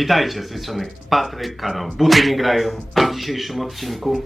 Witajcie, z tej strony Patryk, kanał Buty nie grają, a w dzisiejszym odcinku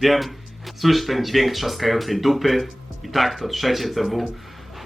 wiem, słyszę ten dźwięk trzaskającej dupy i tak to trzecie CW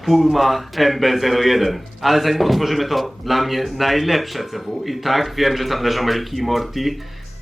Puma MB01. Ale zanim otworzymy to dla mnie najlepsze CW i tak wiem, że tam leżą Ricky i Morty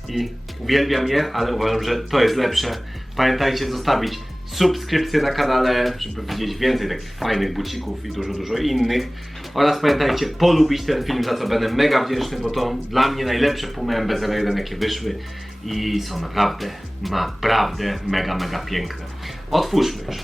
i uwielbiam je, ale uważam, że to jest lepsze. Pamiętajcie zostawić subskrypcję na kanale, żeby widzieć więcej takich fajnych bucików i dużo, dużo innych. Oraz pamiętajcie polubić ten film, za co będę mega wdzięczny, bo to dla mnie najlepsze Pumy MB01 jakie wyszły i są naprawdę, naprawdę mega, mega piękne. Otwórzmy już.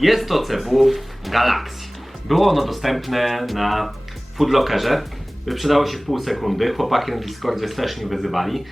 Jest to CW Galaxy. Było ono dostępne na Foodlockerze. Wyprzedało się w pół sekundy. Chłopaki na Discordzie strasznie wyzywali.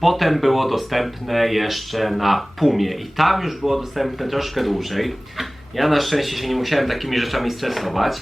Potem było dostępne jeszcze na Pumie i tam już było dostępne troszkę dłużej. Ja na szczęście się nie musiałem takimi rzeczami stresować,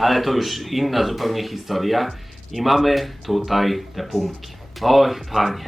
ale to już inna zupełnie historia. I mamy tutaj te pumki. Oj panie,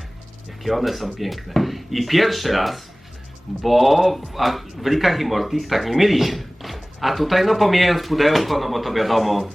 jakie one są piękne. I pierwszy raz, bo w, Rickach i Mortich tak nie mieliśmy. A tutaj no pomijając pudełko, no bo to wiadomo,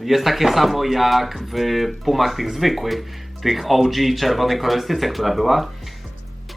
jest takie samo jak w pumach tych zwykłych, tych OG czerwonej kolorystyce, która była.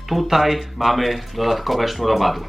Tutaj mamy dodatkowe sznurowadła.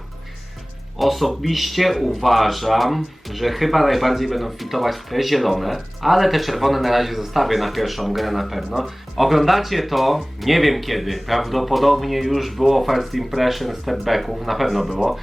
Osobiście uważam, że chyba najbardziej będą fitować te zielone, ale te czerwone na razie zostawię na pierwszą grę na pewno. Oglądacie to nie wiem kiedy, prawdopodobnie już było First Impression stepbacków, na pewno było.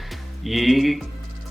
I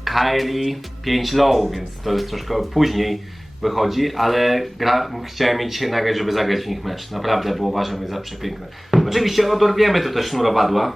Kylie 5 low, więc to jest troszkę później wychodzi, ale gra, chciałem je dzisiaj nagrać, żeby zagrać w nich mecz. Naprawdę, bo uważam je za przepiękne. Oczywiście odorwiemy tu też sznurowadła.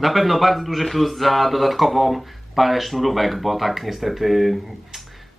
Na pewno bardzo duży plus za dodatkową parę sznurówek, bo tak niestety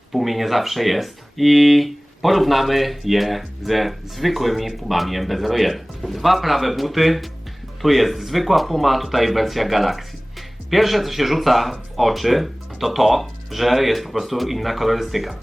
w pumie nie zawsze jest. I porównamy je ze zwykłymi pumami MB01. Dwa prawe buty. Tu jest zwykła puma, tutaj wersja Galaxy. Pierwsze co się rzuca w oczy to to, że jest po prostu inna kolorystyka.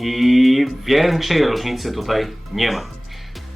I większej różnicy tutaj nie ma.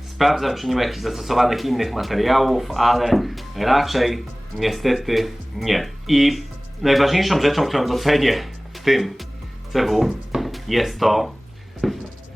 Sprawdzam, czy nie ma jakichś zastosowanych innych materiałów, ale raczej niestety nie. I najważniejszą rzeczą, którą docenię w tym CW jest to,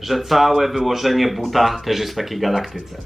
że całe wyłożenie buta też jest w takiej galaktyce.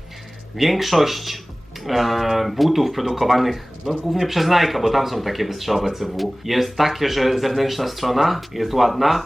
Większość e, butów produkowanych no, głównie przez Nike, bo tam są takie wystrzałowe CW, jest takie, że zewnętrzna strona jest ładna,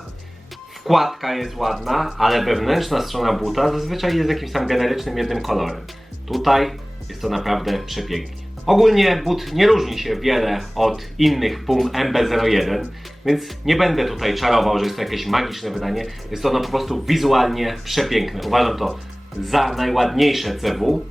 wkładka jest ładna, ale wewnętrzna strona buta zazwyczaj jest jakimś tam generycznym jednym kolorem. Tutaj jest to naprawdę przepięknie. Ogólnie but nie różni się wiele od innych PUM MB01, więc nie będę tutaj czarował, że jest to jakieś magiczne wydanie. Jest ono po prostu wizualnie przepiękne. Uważam to za najładniejsze CW.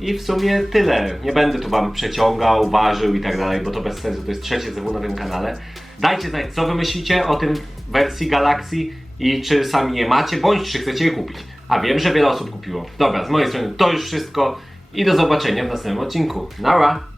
I w sumie tyle. Nie będę tu Wam przeciągał, ważył i tak dalej, bo to bez sensu. To jest trzecie CW na tym kanale. Dajcie znać, co Wy myślicie o tym wersji Galaxy i czy sami je macie, bądź czy chcecie je kupić. A wiem, że wiele osób kupiło. Dobra, z mojej strony to już wszystko i do zobaczenia w następnym odcinku. Nara!